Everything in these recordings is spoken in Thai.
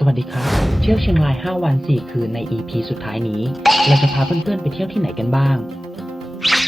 สวัสดีครับ เที่ยวเชียงราย 5 วัน 4 คืนใน EP สุดท้ายนี้ เราจะพาเพื่อนๆไปเที่ยวที่ไหนกันบ้าง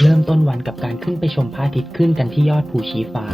เริ่มต้นวันกับการขึ้นไปชมพระอาทิตย์ขึ้นกันที่ยอดภูชีฟ้า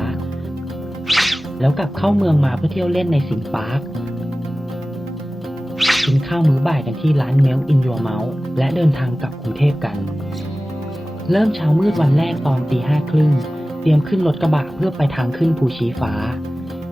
แล้วกลับเข้าเมืองมาเพื่อเที่ยวเล่นในสิงห์ปาร์คกินข้าวมื้อบ่ายกันที่ร้านเมลอินยัวเมาส์และเดินทางกลับกรุงเทพกัน เริ่มเช้ามืดวันแรกตอนตีห้าครึ่งเตรียมขึ้นรถกระบะเพื่อไปทางขึ้นภูชีฟ้า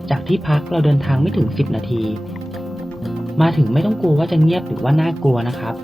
จากที่พักเราเดินทางไม่ถึง 10 นาที มาถึงไม่ต้องกลัวว่าจะเงียบหรือว่าน่ากลัวนะครับ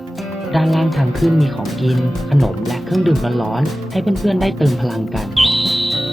ด้านล่างทางขึ้นมีของกิน ขนมและเครื่องดื่มร้อนๆให้เพื่อนๆได้เติมพลังกัน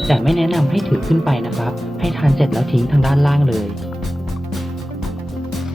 แต่ไม่แนะนำให้ถือขึ้นไปนะครับ ให้ทานเสร็จแล้วทิ้งทางด้านล่างเลย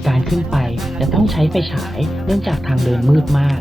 การขึ้นไปจะต้องใช้ไฟฉายเนื่องจากทางเดินมืดมาก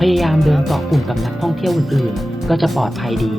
พยายามเดินเกาะกลุ่มกับนักท่องเที่ยวอื่นๆ ก็จะปลอดภัยดี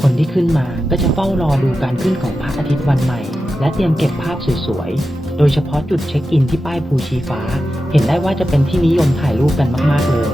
คนที่ขึ้นมาก็จะเฝ้ารอดูการขึ้นของพระอาทิตย์วันใหม่ และเตรียมเก็บภาพสวยๆ โดยเฉพาะจุดเช็คอินที่ป้ายภูชีฟ้า เห็นได้ว่าจะเป็นที่นิยมถ่ายรูปกันมากๆเลย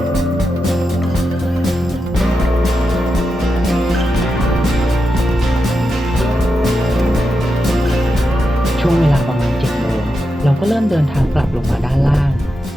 ช่วงเวลาประมาณ7โมงเราก็เริ่มเดินทางกลับลงมาด้านล่าง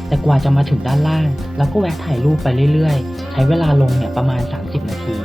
แต่กว่าจะมาถึงด้านล่าง เราก็แวะถ่ายรูปไปเรื่อยๆ ใช้เวลาลงเนี่ยประมาณ 30 นาที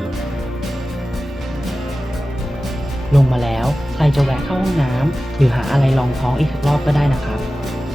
ลงมาแล้ว ใครจะแวะเข้าห้องน้ำหรือหาอะไรรองท้องอีกสักรอบก็ได้นะครับ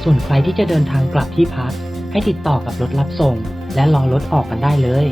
ส่วนใครที่จะเดินทางกลับที่พัก ให้ติดต่อกับรถรับส่ง และรอรถออกกันได้เลย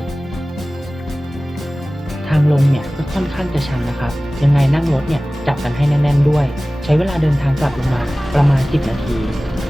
ทางลงเนี่ยก็ค่อนข้างจะชันนะครับ ยังไงนั่งรถเนี่ยจับกันให้แน่นๆด้วย ใช้เวลาเดินทางกลับลงมาประมาณ 10 นาที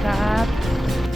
ครับ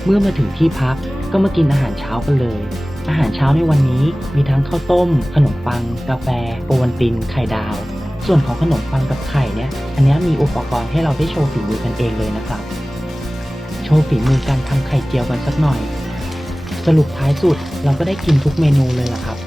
เมื่อมาถึงที่พักก็มากินอาหารเช้ากันเลย อาหารเช้าในวันนี้มีทั้งข้าวต้ม ขนมปัง กาแฟโอวัลติน ไข่ดาว ส่วนของขนมปังกับไข่เนี่ย อันนี้มีอุปกรณ์ให้เราได้โชว์ฝีมือกันเองเลยนะครับ โชว์ฝีมือการทำไข่เจียวกันสักหน่อย สรุปท้ายสุดเราก็ได้กินทุกเมนูเลยล่ะครับ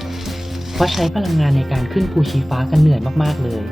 เพราะใช้พลังงานในการขึ้นภูชีฟ้ากันเหนื่อยมากๆเลย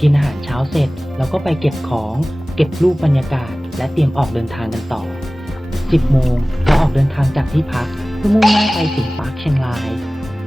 กินอาหารเช้าเสร็จเราก็ไปเก็บของ เก็บรูปบรรยากาศ และเตรียมออกเดินทางกันต่อ 10โมงเราออกเดินทางจากที่พักเพื่อมุ่งหน้าไปสิงปาร์คเชียงราย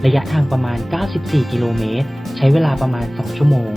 ระยะทางประมาณ 94 กิโลเมตร ใช้เวลาประมาณ 2 ชั่วโมง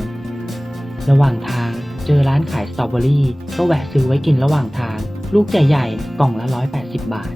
ระหว่างทางเจอร้านขายสตรอเบอรี่ ก็แวะซื้อไว้กินระหว่างทาง ลูกใหญ่ๆ กล่องละ 180 บาท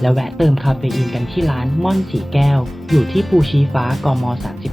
แล้วแวะเติมคาเฟอีนกันที่ร้านม่อนสีแก้ว อยู่ที่ภูชีฟ้ากม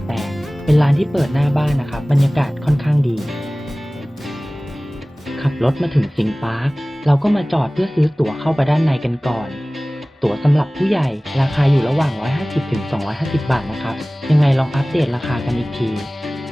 38 เป็นร้านที่เปิดหน้าบ้านนะครับ บรรยากาศค่อนข้างดี ขับรถมาถึงสิงห์ปาร์ค เราก็มาจอดเพื่อซื้อตั๋วเข้าไปด้านในกันก่อน ตั๋วสำหรับผู้ใหญ่ ราคาอยู่ระหว่าง 150 ถึง 250 บาทนะครับ ยังไงลองอัปเดตราคากันอีกที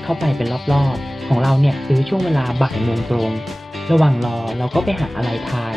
เข้าไปเป็นรอบๆ ของเราเนี่ยซื้อช่วงเวลาบ่ายโมงตรง ระหว่างรอเราก็ไปหาอะไรทาน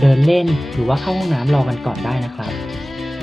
เดินเล่นหรือว่าเข้าห้องน้ำรอกันก่อนได้นะครับ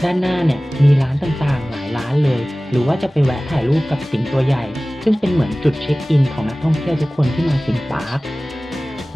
ด้านหน้าเนี่ยมีร้านต่างๆ หลายร้านเลย หรือว่าจะไปแวะถ่ายรูปกับสิงตัวใหญ่ ซึ่งเป็นเหมือนจุดเช็คอินของนักท่องเที่ยวทุกคนที่มาสิงปาร์ค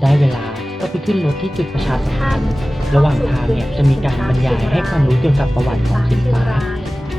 ได้เวลา ก็ไปขึ้นรถที่จุดประชาสัมพันธ์ระหว่างทางเนี่ยจะมีการบรรยายให้ความรู้เกี่ยวกับประวัติของสิงห์ปาร์ค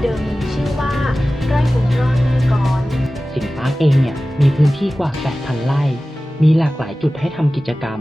เดิมมีชื่อว่าไร่บุญรอดแม่กรสิงห์ปาร์คเองเนี่ยมีพื้นที่กว่า 8,000 ไร่ มีหลากหลายจุดให้ทำกิจกรรม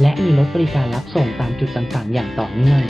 และมีรถบริการรับส่งตามจุดต่างๆ อย่างต่อเนื่อง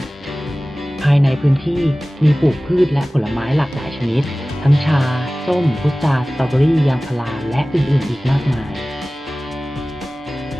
ภายในพื้นที่มีปลูกพืชและผลไม้หลากหลายชนิด ทั้งชา ส้ม พุทราสตรอเบอรี่ ยางพารา และอื่นๆ อีกมากมาย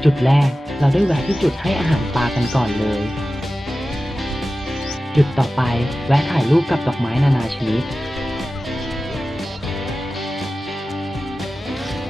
จุดแรกเราได้แวะที่จุดให้อาหารปลากันก่อนเลย จุดต่อไปแวะถ่ายรูปกับดอกไม้นานาชนิด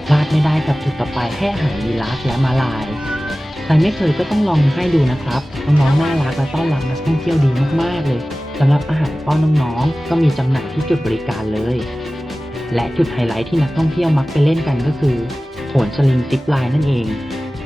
พลาดไม่ได้กับจุดต่อไปให้อาหารยีราฟและมาลาย ใครไม่เคยก็ต้องลองให้ดูนะครับน้องๆน่ารักและต้อนรับนักท่องเที่ยวดีมากๆเลยสำหรับอาหารป้อนน้องๆก็มีจำหน่ายที่จุดบริการเลย และจุดไฮไลท์ที่นักท่องเที่ยวมักไปเล่นกันก็คือโหนสลิงซิปไลน์นั่นเอง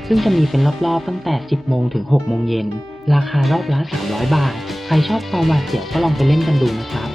ซึ่งจะมีเป็นรอบๆตั้งแต่ 10 โมงถึง 6 โมงเย็น ราคารอบละ 300 บาท ใครชอบความหวาดเสียวก็ลองไปเล่นกันดูนะครับ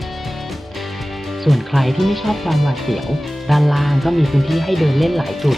ส่วนใครที่ไม่ชอบความหวาดเสียว ด้านล่างก็มีพื้นที่ให้เดินเล่นหลายจุด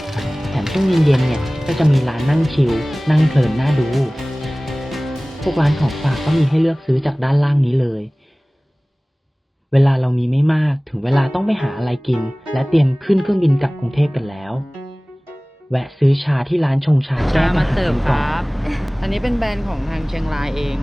แถมช่วงเย็นๆเนี่ยก็จะมีร้านนั่งชิล นั่งเพลินน่าดู พวกร้านของฝากก็มีให้เลือกซื้อจากด้านล่างนี้เลย เวลาเรามีไม่มาก ถึงเวลาต้องไปหาอะไรกิน และเตรียมขึ้นเครื่องบินกลับกรุงเทพกันแล้ว แวะซื้อชาที่ร้านชงชาแก้ชาปัญมาหาเสิร์ฟกันคก่อนรับ อันนี้เป็นแบรนด์ของทางเชียงรายเอง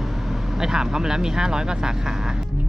ไปถามเขามาแล้วมี 500 กว่าสาขา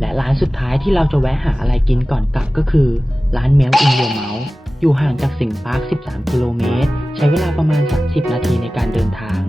และร้านสุดท้ายที่เราจะแวะหาอะไรกินก่อนกลับก็คือ ร้านเมลอินเ r เมาส์อยู่ห่างจากสิงห์ปาร์ค 13 กิโลเมตร ใช้เวลาประมาณ 30 นาทีในการเดินทาง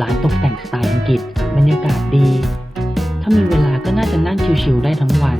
ร้านตกแต่งสไตล์อังกฤษบรรยากาศดี ถ้ามีเวลาก็น่าจะนั่งชิลๆได้ทั้งวัน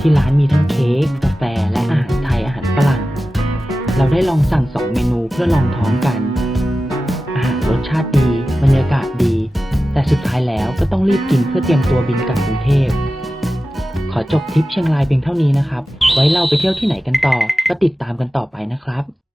ที่ร้านมีทั้งเค้กกาแฟและอาหาร เราได้ลองสั่งสองเมนูเพื่อลองท้องกัน อาหารรสชาติดีบรรยากาศดี แต่สุดท้ายแล้วก็ต้องรีบกินเพื่อเตรียมตัวบินกลับกรุงเทพ ขอจบทริปเชียงรายเพียงเท่านี้นะครับ ไว้เราไปเที่ยวที่ไหนกันต่อ ก็ติดตามกันต่อไปนะครับ